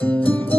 ಅನಿಸುತ್ತಿದೆ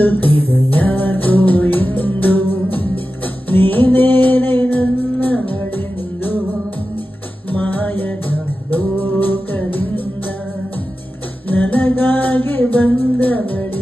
ಯಾಕೋ ಎಂದು. ನೀನೇನೆ ನನ್ನವಳೆಂದು ಮಾಯದ ಲೋಕದಿಂದ ನನಗಾಗಿ ಬಂದವಳೆಂದು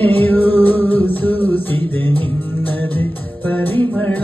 ಸೋನೆಯು ಸೂಸಿದೆ ನಿನ್ನದೆ ಪರಿಮಳ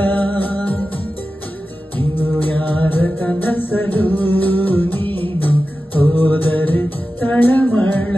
ಇನ್ನು ಯಾರ ಕನಸಲು ನೀನು ಹೋದರೆ ತಳಮಳ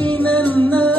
പിന്നെന്ന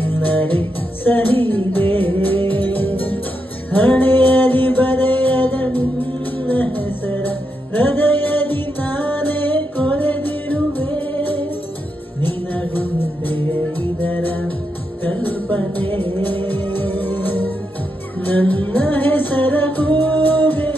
ಕೇವಲ ಸರಿದೆ. ಸಹಿದೆ ಹಣೆಯಲಿ ಬರೆಯದ ನಿನ್ನ ಹೆಸರ ಹೃದಯದಿ ನಾನೇ ಕೊರೆದಿರುವೆ. ನಿನಗುಂದೆ ಇದರ ಕಲ್ಪನೆ. ನನ್ನ ಹೆಸರ ಕೂಗೆ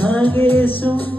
ಹಾಗೆ ಸುಮ್ಮನೆ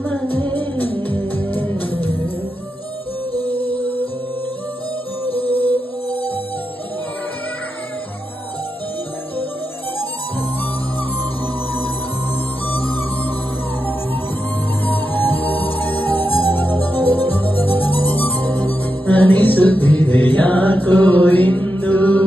ಅನಿಸುತ್ತಿದೆ ಯಾಕೋ ಇಂದು?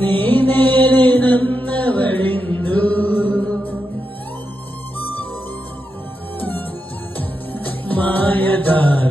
ನೀನೇನೆ ನನ್ನವಳೆಂದು? ಮಾಯದ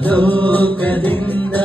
ಲೋಕದಿಂದ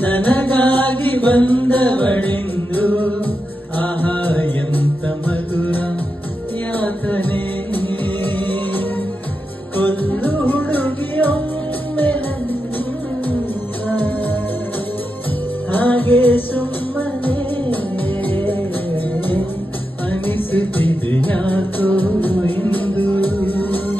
ನನಗಾಗಿ ಬಂದವಳೆಂದು? ಅನಿಸುತ್ತಿದೆ ಯಾಕೋ